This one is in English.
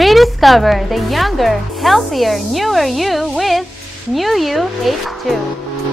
Rediscover the younger, healthier, newer you with New You H2.